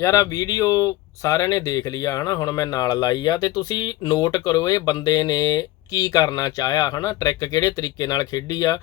ਯਾਰ ਆ ਵੀਡੀਓ ਸਾਰਿਆਂ ਨੇ ਦੇਖ ਲਿਆ ਹਨਾ, ਹੁਣ ਮੈਂ ਨਾਲ ਲਾਈ ਆ ਤੇ ਤੁਸੀਂ ਨੋਟ ਕਰੋ ਇਹ ਬੰਦੇ ਨੇ ਕੀ ਕਰਨਾ ਚਾਹਿਆ, ਹਨਾ ਟ੍ਰਿਕ ਕਿਹੜੇ ਤਰੀਕੇ ਨਾਲ ਖੇਡੀ ਆ।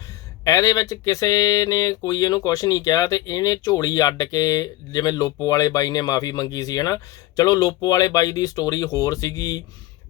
ਇਹਦੇ ਵਿੱਚ ਕਿਸੇ ਨੇ ਕੋਈ ਇਹਨੂੰ ਕੁਝ ਨਹੀਂ ਕਿਹਾ ਤੇ ਇਹਨੇ ਝੋਲੀ ਅੱਡ ਕੇ ਜਿਵੇਂ ਲੋਪੋ ਵਾਲੇ ਬਾਈ ਨੇ ਮਾਫੀ ਮੰਗੀ ਸੀ, ਹਨਾ। ਚਲੋ, ਲੋਪੋ ਵਾਲੇ ਬਾਈ ਦੀ ਸਟੋਰੀ ਹੋਰ ਸੀਗੀ।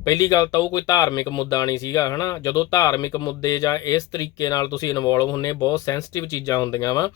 ਪਹਿਲੀ ਗੱਲ ਤਾਂ ਉਹ ਕੋਈ ਧਾਰਮਿਕ ਮੁੱਦਾ ਨਹੀਂ ਸੀਗਾ, ਹਨਾ। ਜਦੋਂ ਧਾਰਮਿਕ ਮੁੱਦੇ ਜਾਂ ਇਸ ਤਰੀਕੇ ਨਾਲ ਤੁਸੀਂ ਇਨਵੋਲਵ ਹੁੰਨੇ, ਬਹੁਤ ਸੈਂਸਿਟਿਵ ਚੀਜ਼ਾਂ ਹੁੰਦੀਆਂ ਵਾ।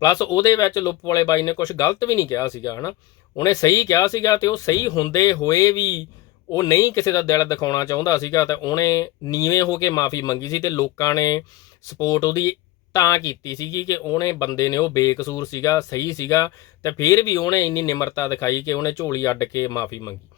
ਪਲੱਸ ਉਹਦੇ ਵਿੱਚ ਲੋਪੋ ਵਾਲੇ ਬਾਈ ਨੇ ਕੁਝ ਗਲਤ ਵੀ ਨਹੀਂ ਕਿਹਾ ਸੀਗਾ, ਹਨਾ। ਉਹਨੇ ਸਹੀ ਕਿਹਾ ਸੀਗਾ ਤੇ ਉਹ ਸਹੀ ਹੁੰਦੇ ਹੋਏ ਵੀ ਉਹ ਨਹੀਂ ਕਿਸੇ ਦਾ ਦਿਲ ਦਿਖਾਉਣਾ ਚਾਹੁੰਦਾ ਸੀਗਾ ਤਾਂ ਉਹਨੇ ਨੀਵੇਂ ਹੋ ਕੇ ਮਾਫੀ ਮੰਗੀ ਸੀ ਤੇ ਲੋਕਾਂ ਨੇ ਸਪੋਰਟ ਉਹਦੀ ਤਾਂ ਕੀਤੀ ਸੀਗੀ ਕਿ ਉਹਨੇ ਬੰਦੇ ਨੇ ਉਹ ਬੇਕਸੂਰ ਸੀਗਾ, ਸਹੀ ਸੀਗਾ ਤੇ ਫਿਰ ਵੀ ਉਹਨੇ ਇੰਨੀ ਨਿਮਰਤਾ ਦਿਖਾਈ ਕਿ ਉਹਨੇ ਝੋਲੀ ਅੱਡ ਕੇ ਮਾਫੀ ਮੰਗੀ।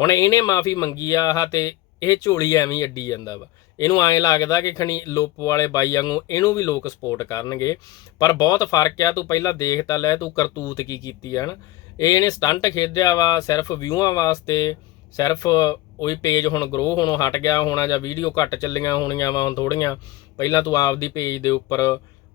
ਹੁਣ ਇਹਨੇ ਮਾਫੀ ਮੰਗੀ ਆ ਆਹ ਤੇ ਇਹ ਝੋਲੀ ਐਵੇਂ ਹੀ ਅੱਡੀ ਜਾਂਦਾ ਵਾ। ਇਹਨੂੰ ਐਂ ਲੱਗਦਾ ਕਿ ਖਣੀ ਲੋਪੋ ਵਾਲੇ ਬਾਈ ਵਾਂਗੂ ਇਹਨੂੰ ਵੀ ਲੋਕ ਸਪੋਰਟ ਕਰਨਗੇ, ਪਰ ਬਹੁਤ ਫ਼ਰਕ ਆ, ਤੂੰ ਪਹਿਲਾਂ ਦੇਖ ਤਾਂ ਲੈ, ਤੂੰ ਕਰਤੂਤ ਕੀ ਕੀਤੀ ਹੈ ਨਾ ਇਹ ਇਹਨੇ ਸਟੰਟ ਖੇਡਿਆ ਵਾ, ਸਿਰਫ ਵਿਊਆਂ ਵਾਸਤੇ, ਸਿਰਫ ਉਹੀ ਪੇਜ ਹੁਣ ਗਰੋ ਹੋਣੋਂ ਹਟ ਗਿਆ ਹੋਣਾ ਜਾਂ ਵੀਡੀਓ ਘੱਟ ਚੱਲੀਆਂ ਹੋਣੀਆਂ ਵਾ ਹੁਣ ਥੋੜੀਆਂ ਪਹਿਲਾਂ ਤੂੰ ਆਪਦੀ ਪੇਜ ਦੇ ਉੱਪਰ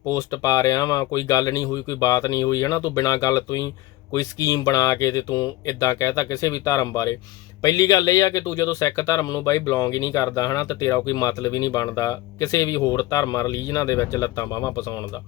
ਪੋਸਟ ਪਾ ਰਿਹਾ ਵਾ, ਕੋਈ ਗੱਲ ਨਹੀਂ ਹੋਈ, ਕੋਈ ਬਾਤ ਨਹੀਂ ਹੋਈ, ਹਨਾ, ਤੂੰ ਬਿਨਾਂ ਗੱਲ ਤੋਂ ਹੀ ਕੋਈ ਸਕੀਮ ਬਣਾ ਕੇ ਤੇ ਤੂੰ ਇਦਾਂ ਕਹਿਤਾ ਕਿਸੇ ਵੀ ਧਰਮ ਬਾਰੇ। ਪਹਿਲੀ ਗੱਲ ਇਹ ਆ ਕਿ ਤੂੰ ਜਦੋਂ ਸਿੱਖ ਧਰਮ ਨੂੰ ਬਾਈ ਬਿਲੋਂਗ ਹੀ ਨਹੀਂ ਕਰਦਾ, ਹਨਾ, ਤੇ ਤੇਰਾ ਕੋਈ ਮਤਲਬ ਹੀ ਨਹੀਂ ਬਣਦਾ ਕਿਸੇ ਵੀ ਹੋਰ ਧਰਮਾਂ ਰਿਲੀਜਨਾਂ ਦੇ ਵਿੱਚ ਲੱਤਾਂ ਬਾਹਾਂ ਫਸਾਉਣ ਦਾ।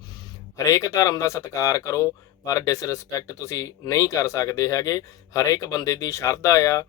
ਹਰੇਕ ਧਰਮ ਦਾ ਸਤਿਕਾਰ ਕਰੋ, ਪਰ ਡਿਸਰਿਸਪੈਕਟ ਤੁਸੀਂ ਨਹੀਂ ਕਰ ਸਕਦੇ ਹੈਗੇ। ਹਰੇਕ ਬੰਦੇ ਦੀ ਸ਼ਰਧਾ ਆ,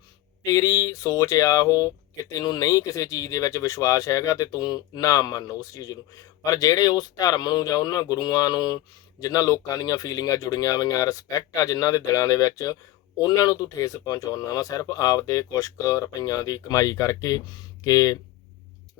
ਤੇਰੀ ਸੋਚ ਆ ਉਹ ਕਿ ਤੈਨੂੰ ਨਹੀਂ ਕਿਸੇ ਚੀਜ਼ ਦੇ ਵਿੱਚ ਵਿਸ਼ਵਾਸ ਹੈਗਾ ਤੇ ਤੂੰ ਨਾ ਮੰਨ ਉਸ ਚੀਜ਼ ਨੂੰ। ਪਰ ਜਿਹੜੇ ਉਸ ਧਰਮ ਨੂੰ ਜਾਂ ਉਹਨਾਂ ਗੁਰੂਆਂ ਨੂੰ ਜਿਨ੍ਹਾਂ ਲੋਕਾਂ ਦੀਆਂ ਫੀਲਿੰਗਾਂ ਜੁੜੀਆਂ ਹੋਈਆਂ ਰਿਸਪੈਕਟ ਆ ਜਿਨ੍ਹਾਂ ਦੇ ਦਿਲਾਂ ਦੇ ਵਿੱਚ, ਉਹਨਾਂ ਨੂੰ ਤੂੰ ਠੇਸ ਪਹੁੰਚਾਉਣਾ ਵਾ ਸਿਰਫ ਆਪਦੇ ਕੁਸ਼ਕ ਰੁਪਈਆਂ ਦੀ ਕਮਾਈ ਕਰਕੇ ਕਿ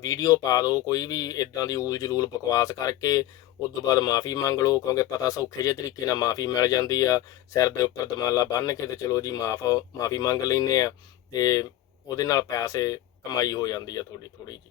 ਵੀਡੀਓ ਪਾ ਦਿਓ ਕੋਈ ਵੀ ਇਦਾਂ ਦੀ ਊਲ ਜਲੂਲ ਬਕਵਾਸ ਕਰਕੇ, ਉਸ ਤੋਂ ਬਾਅਦ ਮਾਫੀ ਮੰਗ ਲਓ, ਕਿਉਂਕਿ ਪਤਾ ਸੌਖੇ ਜਿਹੇ ਤਰੀਕੇ ਨਾਲ ਮਾਫੀ ਮਿਲ ਜਾਂਦੀ ਆ। ਸਿਰ ਦੇ ਉੱਪਰ ਦਮਾਲਾ ਬੰਨ੍ਹ ਕੇ ਤੇ ਚਲੋ ਜੀ ਮਾਫ, ਮਾਫੀ ਮੰਗ ਲੈਂਦੇ ਆ ਤੇ ਉਹਦੇ ਨਾਲ ਪੈਸੇ ਕਮਾਈ ਹੋ ਜਾਂਦੀ ਆ ਥੋੜੀ ਥੋੜੀ ਜੀ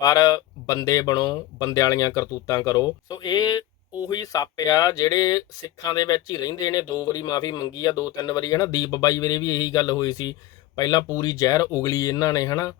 ਪਰ ਬੰਦੇ ਬਣੋ, ਬੰਦੇ ਵਾਲੀਆਂ ਕਰਤੂਤਾਂ ਕਰੋ। ਸੋ ਇਹ ਉਹੀ ਸੱਪ ਆ ਜਿਹੜੇ ਸਿੱਖਾਂ ਦੇ ਵਿੱਚ ਹੀ ਰਹਿੰਦੇ ਨੇ। ਦੋ ਵਾਰੀ ਮਾਫੀ ਮੰਗੀ ਆ, ਦੋ ਤਿੰਨ ਵਾਰੀ, ਹਨਾ? ਦੀਪ ਬਾਈ ਵੇਰੇ ਵੀ ਇਹੀ ਗੱਲ ਹੋਈ ਸੀ। ਪਹਿਲਾਂ ਪੂਰੀ ਜ਼ਹਿਰ ਉਗਲੀ ਇਹਨਾਂ ਨੇ, ਹਨਾ?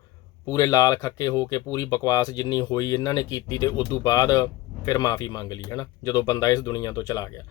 ਪੂਰੇ ਲਾਲ ਖੱਕੇ ਹੋ ਕੇ ਪੂਰੀ ਬਕਵਾਸ ਜਿੰਨੀ ਹੋਈ ਇਹਨਾਂ ਨੇ ਕੀਤੀ ਤੇ ਉਸ ਤੋਂ ਬਾਅਦ ਫਿਰ ਮਾਫੀ ਮੰਗ ਲਈ, ਹਨਾ? ਜਦੋਂ ਬੰਦਾ ਇਸ ਦੁਨੀਆ ਤੋਂ ਚਲਾ ਗਿਆ।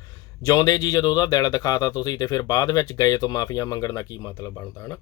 ਜਿਉਂਦੇ ਜੀ ਜਦੋਂ ਉਹਦਾ ਦਿਲ ਦਿਖਾਤਾ ਤੁਸੀਂ ਤੇ ਫਿਰ ਬਾਅਦ ਵਿੱਚ ਗਏ ਤੋਂ ਮਾਫੀਆਂ ਮੰਗਣ ਦਾ ਕੀ ਮਤਲਬ ਬਣਦਾ, ਹਨਾ?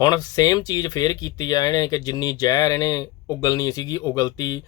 ਹੁਣ ਸੇਮ ਚੀਜ਼ ਫੇਰ ਕੀਤੀ ਆ ਇਹਨੇ ਕਿ ਜਿੰਨੀ ਜ਼ਹਿਰ ਇਹਨੇ ਉਗਲਣੀ ਸੀਗੀ, ਉਗਲਤੀ।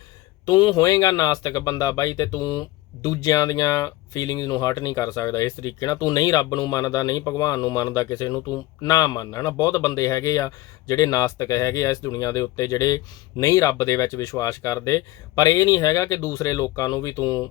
ਤੂੰ ਹੋਏਗਾ ਨਾਸਤਿਕ ਬੰਦਾ ਬਾਈ ਤੇ ਤੂੰ ਦੂਜਿਆਂ ਦੀਆਂ ਫੀਲਿੰਗਸ ਨੂੰ ਹਰਟ ਨਹੀਂ ਕਰ ਸਕਦਾ ਇਸ ਤਰੀਕੇ ਨਾਲ। ਤੂੰ ਨਹੀਂ ਰੱਬ ਨੂੰ ਮੰਨਦਾ, ਨਹੀਂ ਭਗਵਾਨ ਨੂੰ ਮੰਨਦਾ ਕਿਸੇ ਨੂੰ, ਤੂੰ ਨਾ ਮੰਨ। ਹਨਾ, ਬਹੁਤ ਬੰਦੇ ਹੈਗੇ ਆ ਜਿਹੜੇ ਨਾਸਤਕ ਹੈਗੇ ਆ ਇਸ ਦੁਨੀਆ ਦੇ ਉੱਤੇ, ਜਿਹੜੇ ਨਹੀਂ ਰੱਬ ਦੇ ਵਿੱਚ ਵਿਸ਼ਵਾਸ ਕਰਦੇ। ਪਰ ਇਹ ਨਹੀਂ ਹੈਗਾ ਕਿ ਦੂਸਰੇ ਲੋਕਾਂ ਨੂੰ ਵੀ ਤੂੰ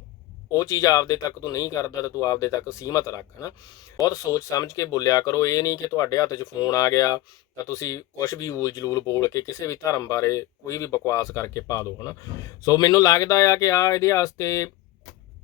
ਉਹ ਚੀਜ਼ ਆਪਦੇ ਤੱਕ ਤੂੰ ਨਹੀਂ ਕਰਦਾ ਤਾਂ ਤੂੰ ਆਪਦੇ ਤੱਕ ਸੀਮਤ ਰੱਖ। ਹਨਾ, ਬਹੁਤ ਸੋਚ ਸਮਝ ਕੇ ਬੋਲਿਆ ਕਰੋ। ਇਹ ਨਹੀਂ ਕਿ ਤੁਹਾਡੇ ਹੱਥ 'ਚ ਫੋਨ ਆ ਗਿਆ ਤਾਂ ਤੁਸੀਂ ਕੁਝ ਵੀ ਊਲ ਜਲੂਲ ਬੋਲ ਕੇ ਕਿਸੇ ਵੀ ਧਰਮ ਬਾਰੇ ਕੋਈ ਵੀ ਬਕਵਾਸ ਕਰਕੇ ਪਾ ਦਿਓ। ਹਨਾ, ਸੋ ਮੈਨੂੰ ਲੱਗਦਾ ਆ ਕਿ ਆ ਇਹਦੇ ਵਾਸਤੇ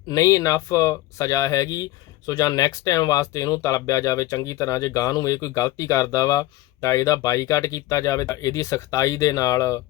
ਨਹੀਂ ਇਨਫ ਸਜ਼ਾ ਹੈਗੀ। ਸੋ ਜਾਂ ਨੈਕਸਟ ਟਾਈਮ ਵਾਸਤੇ ਇਹਨੂੰ ਤਲਬਿਆ ਜਾਵੇ, ਚੰਗੀ ਤਰ੍ਹਾਂ ਜੇ ਗਾਂ ਨੂੰ ਇਹ ਕੋਈ ਗਲਤੀ ਕਰਦਾ ਵਾ, ਤਾਂ ਇਹਦਾ ਬਾਈਕਾਟ ਕੀਤਾ ਜਾਵੇ, ਤਾਂ ਇਹਦੀ ਸਖਤਾਈ ਦੇ ਨਾਲ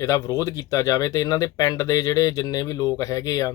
ਇਹਦਾ ਵਿਰੋਧ ਕੀਤਾ ਜਾਵੇ। ਤੇ ਇਹਨਾਂ ਦੇ ਪਿੰਡ ਦੇ ਜਿਹੜੇ ਜਿੰਨੇ ਵੀ ਲੋਕ ਹੈਗੇ ਆ,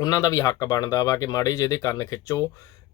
ਉਹਨਾਂ ਦਾ ਵੀ ਹੱਕ ਬਣਦਾ ਵਾ ਕਿ ਮਾੜੇ ਜਿਹੇ ਦੇ ਕੰਨ ਖਿੱਚੋ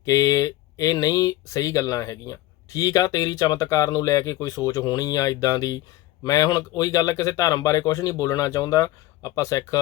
ਕਿ ਇਹ ਨਹੀਂ ਸਹੀ ਗੱਲਾਂ ਹੈਗੀਆਂ। ਠੀਕ ਆ, ਤੇਰੀ ਚਮਤਕਾਰ ਨੂੰ ਲੈ ਕੇ ਕੋਈ ਸੋਚ ਹੋਣੀ ਆ ਇਦਾਂ ਦੀ। ਮੈਂ ਹੁਣ ਉਹੀ ਗੱਲ ਕਿਸੇ ਧਰਮ ਬਾਰੇ ਕੁਝ ਨਹੀਂ ਬੋਲਣਾ ਚਾਹੁੰਦਾ। ਆਪਾਂ ਸਿੱਖ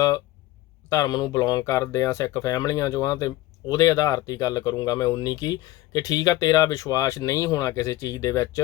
ਧਰਮ ਨੂੰ ਬਿਲੋਂਗ ਕਰਦੇ ਆ ਸਿੱਖ ਫੈਮਲੀਆਂ ਜੋ ਆ ਤੇ ਉਹਦੇ ਆਧਾਰ ਤੇ ਗੱਲ ਕਰੂੰਗਾ ਮੈਂ ਉਨੀ ਕੀ ਕਿ ਠੀਕ ਆ, ਤੇਰਾ ਵਿਸ਼ਵਾਸ ਨਹੀਂ ਹੋਣਾ ਕਿਸੇ ਚੀਜ਼ ਦੇ ਵਿੱਚ,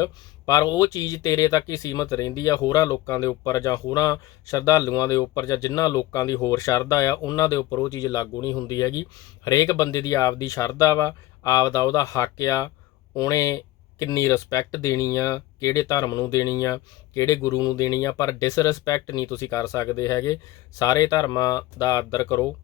ਪਰ ਉਹ ਚੀਜ਼ ਤੇਰੇ ਤੱਕ ਹੀ ਸੀਮਤ ਰਹਿੰਦੀ ਆ, ਹੋਰਾਂ ਲੋਕਾਂ ਦੇ ਉੱਪਰ ਜਾਂ ਹੋਰਾਂ ਸ਼ਰਧਾਲੂਆਂ ਦੇ ਉੱਪਰ ਜਾਂ ਜਿਨ੍ਹਾਂ ਲੋਕਾਂ ਦੀ ਹੋਰ ਸ਼ਰਧਾ ਆ, ਉਹਨਾਂ ਦੇ ਉੱਪਰ ਉਹ ਚੀਜ਼ ਲਾਗੂ ਨਹੀਂ ਹੁੰਦੀ ਹੈਗੀ। ਹਰੇਕ ਬੰਦੇ ਦੀ ਆਪਦੀ ਸ਼ਰਧਾ ਵਾ, ਆਪਦਾ ਉਹਦਾ ਹੱਕ ਆ, ਉਹਨੇ ਕਿੰਨੀ ਰਿਸਪੈਕਟ ਦੇਣੀ ਆ, ਕਿਹੜੇ ਧਰਮ ਨੂੰ ਦੇਣੀ ਆ, ਕਿਹੜੇ ਗੁਰੂ ਨੂੰ ਦੇਣੀ ਆ, ਪਰ ਡਿਸਰਿਸਪੈਕਟ ਨਹੀਂ ਤੁਸੀਂ ਕਰ ਸਕਦੇ ਹੈਗੇ। ਸਾਰੇ ਧਰਮਾਂ ਦਾ ਆਦਰ ਕਰੋ।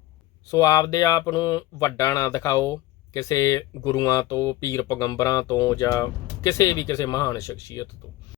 ਸੋ ਆਪਦੇ ਆਪ ਨੂੰ ਵੱਡਾ ਨਾ ਦਿਖਾਓ ਕਿਸੇ ਗੁਰੂਆਂ ਤੋਂ ਪੀਰ ਪੈਗੰਬਰਾਂ ਤੋਂ ਜਾਂ ਕਿਸੇ ਵੀ ਕਿਸੇ ਮਹਾਨ ਸ਼ਖਸੀਅਤ ਤੋਂ।